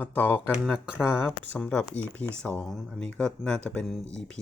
มาต่อกันนะครับสำหรับ EP 2 อันนี้ก็น่าจะเป็น EP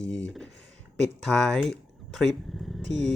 ปิดท้ายทริปที่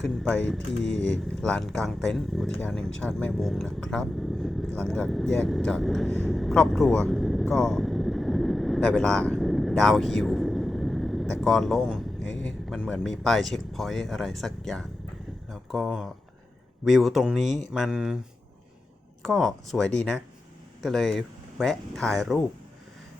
ขึ้นไปที่ลานกลางเต็นท์อุทยานแห่งชาติแม่วงนะครับ หลังจากแยกจากครอบครัวก็ได้เวลาดาวฮิลแต่ก่อนลงเอ๊ะมันเหมือนมีป้ายเช็คพอยต์อะไรสักอย่าง แล้วก็วิวตรงนี้มันก็สวยดีนะ ก็เลย แวะถ่ายรูป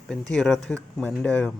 เป็นที่ระทึกเหมือนเดิม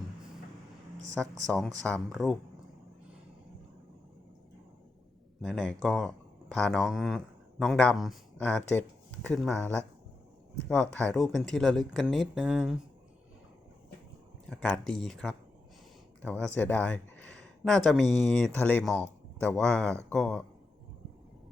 สักสองสามรูปไหนๆก็พาน้องน้องดำ R7 ขึ้นมาแล้ว ก็ถ่ายรูปเป็นที่ระลึกกันนิดนึง อากาศดีครับ แต่ว่าเสียดาย น่าจะมีทะเลหมอก แต่ว่าก็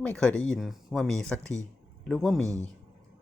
ไม่เคยได้ยินว่ามีสักที หรือว่ามี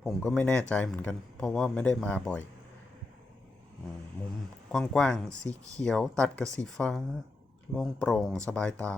ผมก็ไม่แน่ใจเหมือนกัน เพราะว่าไม่ได้มาบ่อยมุมกว้างๆ สีเขียวตัดกับสีฟ้า โล่งโปร่งสบายตา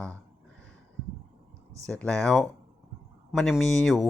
เสร็จแล้ว มันยังมีอยู่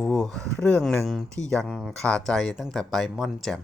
เรื่องหนึ่งที่ยังคาใจตั้งแต่ไปม่อนแจ่ม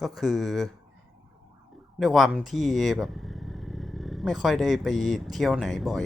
ก็คือ ด้วยความที่แบบไม่ค่อยได้ไปเที่ยวไหนบ่อย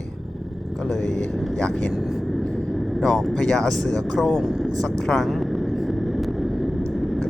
ก็เลยอยากเห็นดอกพญาเสือโคร่งสักครั้ง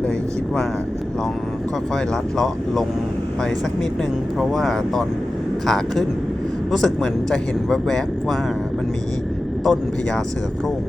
เลยคิดว่าลองค่อยๆลัดเลาะลงไปสักนิดนึง เพราะว่าตอนขาขึ้น รู้สึกเหมือนจะเห็นแวบๆว่ามันมีต้นพญาเสือโคร่ง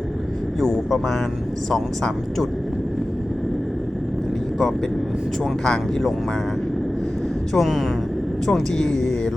อยู่ประมาณ 2-3 จุด อันนี้ก็เป็นช่วงทางที่ลงมา ช่วงช่วงที่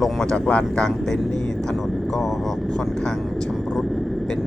ลงมาจากลานกลางเต็นท์นี่ถนนก็ค่อนข้างชำรุดเป็น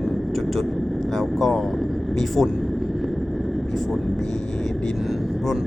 จุดๆ แล้วก็มีฝุ่น มีฝุ่นมีดิน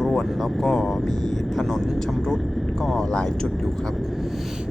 ร่วนๆแล้วก็มีถนนชำรุดก็หลายจุดอยู่ครับ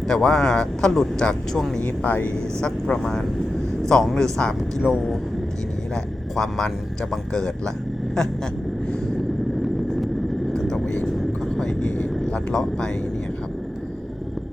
แต่ว่าถ้าหลุดจากช่วงนี้ไปสักประมาณ 2 หรือ 3 กิโลทีนี้แหละ ความมันจะบังเกิดละก็ต้องเองค่อยๆลัดเลาะไปเนี่ยครับ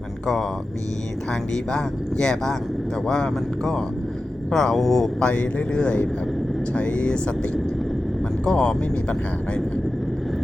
มันก็มีทางดีบ้าง แย่บ้าง แต่ว่ามันก็เราไปเรื่อยๆแบบใช้สติ มันก็ไม่มีปัญหาอะไรนะ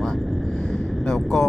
ว่า แล้วก็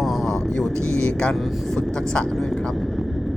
อยู่ที่การฝึกทักษะด้วยครับ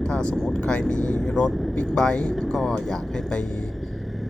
ถ้าสมมติใครมีรถบิ๊กไบค์ก็อยากให้ไป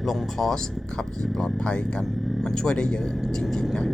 ลงคอร์สขับขี่ปลอดภัยกัน มันช่วยได้เยอะจริง ๆ นะ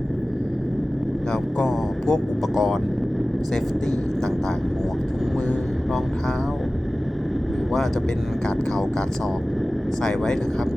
แล้วก็พวกอุปกรณ์เซฟตี้ต่างๆ หมวกถุงมือรองเท้า หรือว่าจะเป็นกาดเข่ากาดศอกใส่ไว้เถอะครับ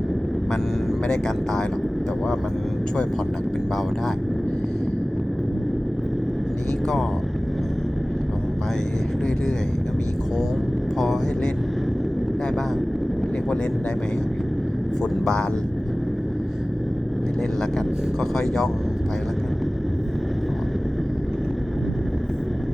มันไม่ได้กันตายหรอก แต่ว่ามัน ช่วยผ่อนหนักเป็นเบาได้ นี้ก็ลงไปเรื่อยๆ ก็มีโค้งพอให้เล่นได้บ้าง เรียกว่าเล่นได้ไหมฝุ่นบานไม่เล่นแล้วกัน ค่อยๆย่องไปแล้วกัน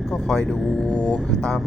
ก็คอยดูตาม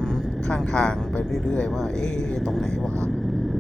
ข้างทางไปเรื่อยๆ ว่า เอ๊ะตรงไหนวะ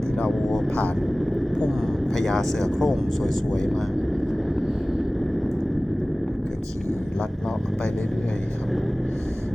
ที่เราผ่านพุ่มพญาเสือโคร่งสวยๆ มา ขี่ลัดเลาะไปเรื่อยๆครับ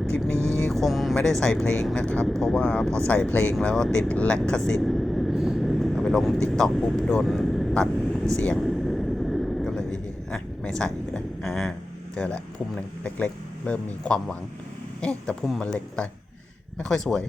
คลิปนี้คงไม่ได้ใส่เพลงนะครับ เพราะว่าพอใส่เพลงแล้วติดแลกคสิทธิ์เอาไปลง t ิ k t o k ปุ๊บโดนตัดเสียง ก็เลยอะไม่ใส่ก็ได้อ่าเจอแล้วพุ่มหนึ่งเล็ก ๆ เริ่มมีความหวังเอ๊ะแต่พุ่มมันเล็กไป ไม่ค่อยสวย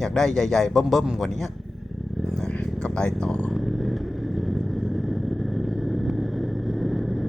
อยากได้ใหญ่ ๆ เบิ่มๆกว่านี้นะก็ไปต่อ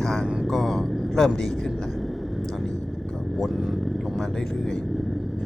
ทางก็ เริ่มดีขึ้นละตอนนี้ก็วนลงมาเรื่อย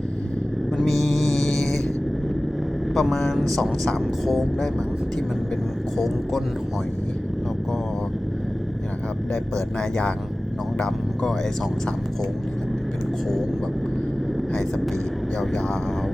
ๆ มันมีประมาณสองสามโค้งได้มั้งที่มันเป็นโค้งก้นหอย แล้วก็นี่นะครับได้เปิดหนายางน้องดำก็ไอ้สองสามโค้งนี่แหละเป็นโค้งแบบไฮสปีดยาว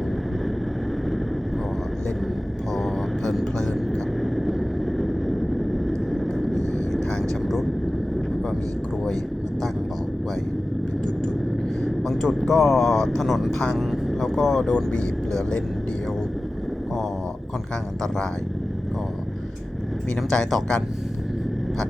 ๆ ก็เล่นพอเพลินๆครับมีทางชำรุดแล้วก็มีกลวย ตั้งบอกไว้เป็นจุดๆ บางจุดก็ถนนพังแล้วก็โดนบีบเหลือเล่นเดียว ก็ค่อนข้างอันตราย ก็มีน้ำใจต่อกัน ผัด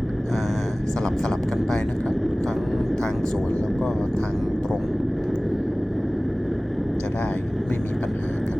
สลับสลับกันไปนะครับ ทั้งทางสวนแล้วก็ทางตรง จะได้ไม่มีปัญหากัน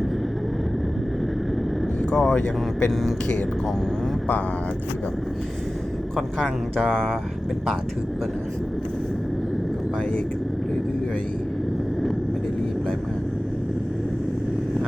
นี่ก็ยังเป็นเขตของป่าที่แบบ ค่อนข้างจะเป็นป่าทึบอะนะก็ไปเรื่อยๆ ไม่ได้รีบอะไรมาก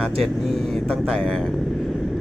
R7 นี่ตั้งแต่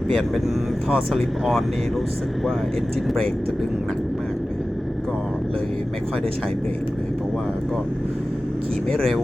เปลี่ยนเป็นท่อสลิปออนนี่รู้สึกว่าเอนจินเบรกจะดึงหนักมากเลย ก็เลยไม่ค่อยได้ใช้เบรกเลย เพราะว่าก็ขี่ไม่เร็ว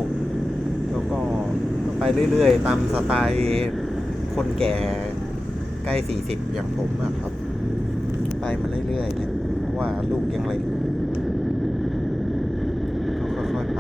แล้วก็ไปเรื่อยๆ ตามสไตล์คนแก่ใกล้ 40 อย่างผมอะครับ ไปมาเรื่อยๆเนี่ย ว่าลูกยังเล็กก็ค่อยๆไป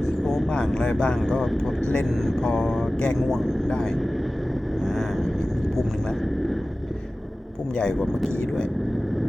มีโค้งบ้างอะไรบ้างก็เล่นพอแก้ง่วงได้ อ่ามีพุ่มหนึ่งแล้วพุ่มใหญ่กว่าเมื่อกี้ด้วย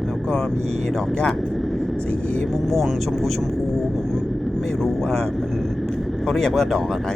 แล้วก็มีดอกหญ้าสีม่วงๆชมพูชมพูผมไม่รู้ว่ามันเขาเรียกว่าดอกอะไร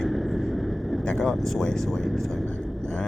แต่ก็สวยสวยสวยมาก อ่า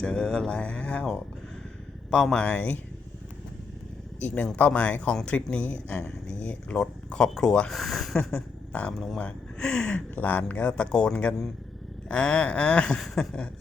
เจอแล้ว เป้าหมาย อีกหนึ่งเป้าหมายของทริปนี้ อ่า นี้รถครอบครัว ตามลงมาหลานก็ตะโกนกัน อ่าอ่า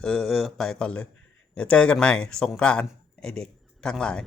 เออเออไปก่อนเลย เดี๋ยวเจอกันใหม่ สงกรานไอเด็กทั้งหลาย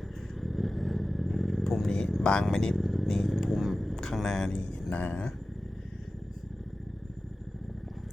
ภูมินี้บางไปนิด นี่ภูมิข้างหน้านี่หนา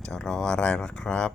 จะรออะไรล่ะครับ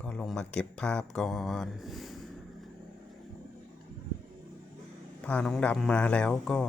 ก็ลงมาเก็บภาพก่อน พาน้องดำมาแล้วก็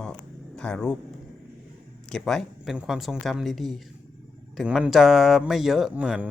ถ่ายรูป เก็บไว้เป็นความทรงจำดีๆ ถึงมันจะไม่เยอะเหมือน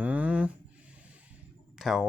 แถว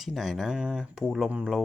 ที่ไหนนะ ภูลมโล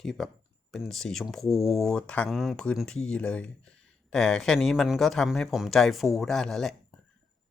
ที่แบบเป็นสีชมพูทั้งพื้นที่เลย แต่แค่นี้มันก็ทำให้ผมใจฟูได้แล้วแหละ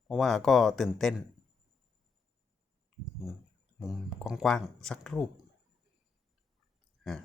เพราะว่าก็ตื่นเต้น มุมกว้างๆ สักรูป อะ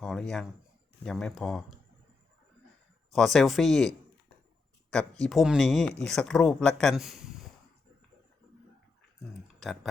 พอหรือยัง ยังไม่พอ ขอเซลฟี่ กับอีพุ่มนี้อีกสักรูปละกัน จัดไป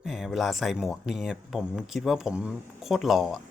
แหมเวลาใส่หมวกนี่ ผมคิดว่าผมโคตรหล่ออะ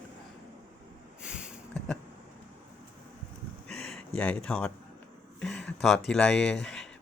อย่าให้ถอด ถอดทีไร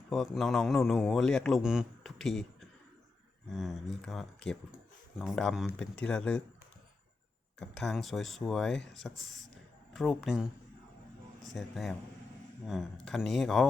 พวกน้องๆหนูๆเรียกลุงทุกที อ่า นี่ก็เก็บน้องดำเป็นที่ระลึก กับทางสวยๆ สัก รูปหนึ่งเสร็จแล้วอ่าคันนี้เขา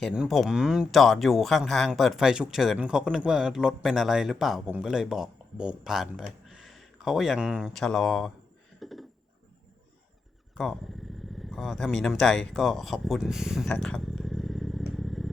เห็นผมจอดอยู่ข้างทางเปิดไฟฉุกเฉินเขาก็นึกว่ารถเป็นอะไรหรือเปล่าผมก็เลยบอกโบกผ่านไปเขาก็ยังชะลอ ก็ก็ถ้ามีน้ำใจก็ขอบคุณนะครับ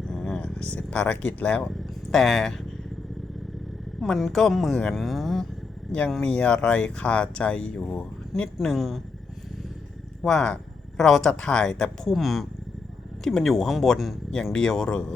อ่าเสร็จภารกิจแล้ว แต่มันก็เหมือนยังมีอะไรคาใจอยู่นิดนึง ว่าเราจะถ่ายแต่พุ่มที่มันอยู่ข้างบนอย่างเดียวหรอ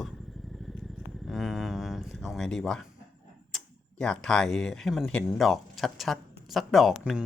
อืมเอาไงดีวะ อยากถ่ายให้มันเห็นดอกชัดๆ สักดอกหนึ่ง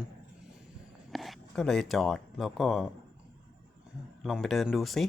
ก็เลยจอดแล้วก็ ลองไปเดินดูสิ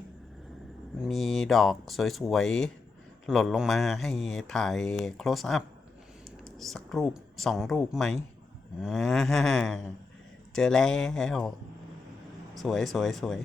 มันมีดอกสวยๆ หล่นลงมาให้ถ่าย close up สักรูปสองรูปไหม เจอแล้ว สวยสวยสวย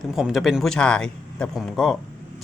ถึงผมจะเป็นผู้ชาย แต่ผมก็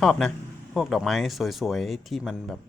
ชอบนะ พวกดอกไม้สวยๆ ที่มันแบบ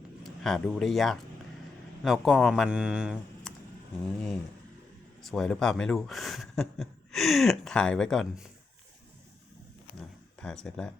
หาดูได้ยาก แล้วก็มัน นี่ สวยหรือเปล่าไม่รู้ ถ่ายไว้ก่อน ถ่ายเสร็จแล้ว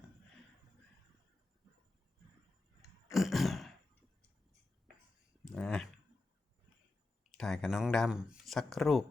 ถ่ายกับน้องดำสักรูป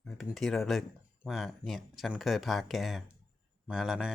ไว้เป็นที่ระลึก ว่าเนี่ยฉันเคยพาแกมาแล้วนะ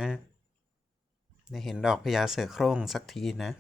ได้เห็นดอกพญาเสือโคร่งสักทีนะ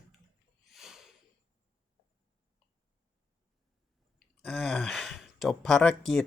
จบภารกิจ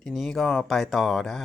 ทีนี้ก็ไปต่อได้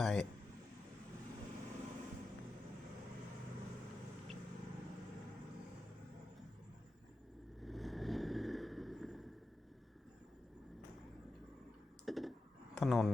ถนน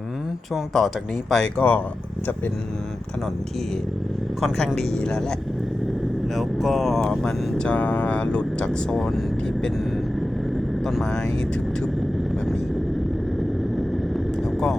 ช่วงต่อจากนี้ไปก็จะเป็นถนนที่ค่อนข้างดีแล้วแหละ แล้วก็มันจะหลุดจากโซนที่เป็นต้นไม้ทึบๆแบบนี้ แล้วก็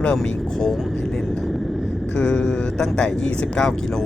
เริ่มมีโค้งให้เล่นแล้ว คือตั้งแต่ 29 กิโล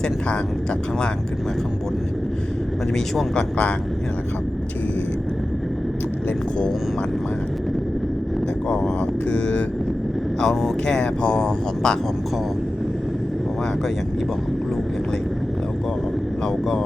เส้นทางจากข้างล่างขึ้นมาข้างบน มันจะมีช่วงกลางๆนี่แหละครับ ที่เล่นโค้งมันมาก ก็คือเอาแค่พอหอมปากหอมคอ เพราะว่าก็อย่างที่บอกลูกยังเล็กแล้วก็เราก็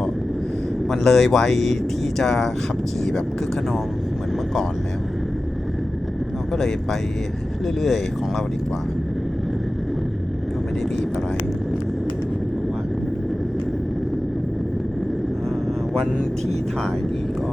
มันเลยวัยที่จะขับขี่แบบคึกขนองเหมือนเมื่อก่อนแล้ว เราก็เลยไปเรื่อยๆ ของเราดีกว่า ก็ไม่ได้รีบอะไรเพราะว่าวันที่ถ่ายนี่ก็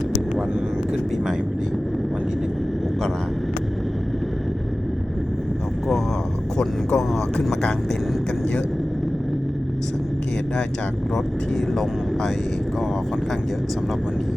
จะเป็นวันขึ้นปีใหม่พอดีวันที่หนึ่ง กราแล้วก็คนก็ขึ้นมากางเต็นท์กันเยอะ สังเกตได้จากรถที่ลงไปก็ค่อนข้างเยอะสำหรับวันนี้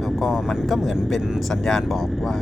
แล้วก็มันก็เหมือนเป็นสัญญาณบอกว่า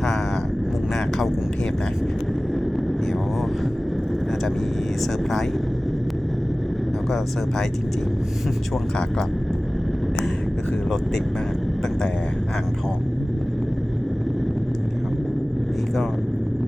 ถ้ามุ่งหน้าเข้ากรุงเทพนะ เดี๋ยวน่าจะมีเซอร์ไพรส์แล้วก็เซอร์ไพรส์จริง ๆ ช่วงขากลับ ก็คือรถติดมากตั้งแต่อ่างทอง นี่ก็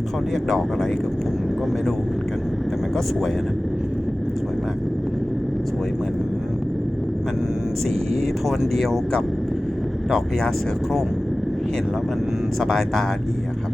เขาเรียกดอกอะไรก็ผมก็ไม่รู้เหมือนกัน แต่มันก็สวยนะ สวยมาก สวยเหมือน มันสีโทนเดียวกับดอกพญาเสือโคร่ง เห็นแล้วมันสบายตาดีอะครับ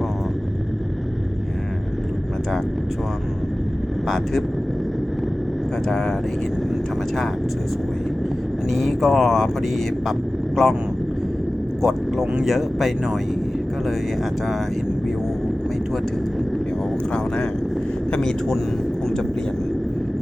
ก็หลุดมาจากช่วงป่าทึบ ก็จะได้เห็นธรรมชาติสวยๆ อันนี้ก็พอดีปรับกล้องกดลงเยอะไปหน่อย ก็เลยอาจจะเห็นวิวไม่ทั่วถึง เดี๋ยวคราวหน้า ถ้ามีทุนคงจะเปลี่ยน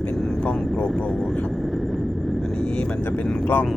เป็นกล้องโกลโ o ครับ อันนี้มันจะเป็นกล้อง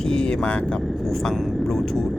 ที่มากับหูฟังบลูทูธ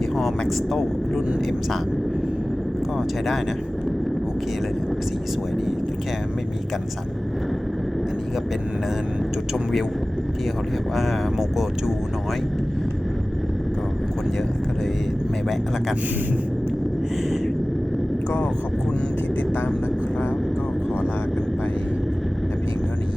ยี่ห้อ Maxto รุ่น M3 ก็ใช้ได้นะ โอเคเลยสีสวยดีแต่แค่ไม่มีกันสั่นอันนี้ก็เป็นเนินจุดชมวิว ที่เขาเรียกว่าโมโกจูน้อย คนเยอะก็เลยไม่แวะละกัน ก็ขอบคุณที่ติดตามนะครับ ก็ขอลากันไปแต่เพียงเท่านี้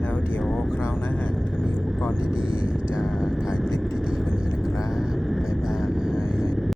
แล้วเดี๋ยวคราวหน้าถ้ามีอุปกรณ์ดีๆจะถ่าย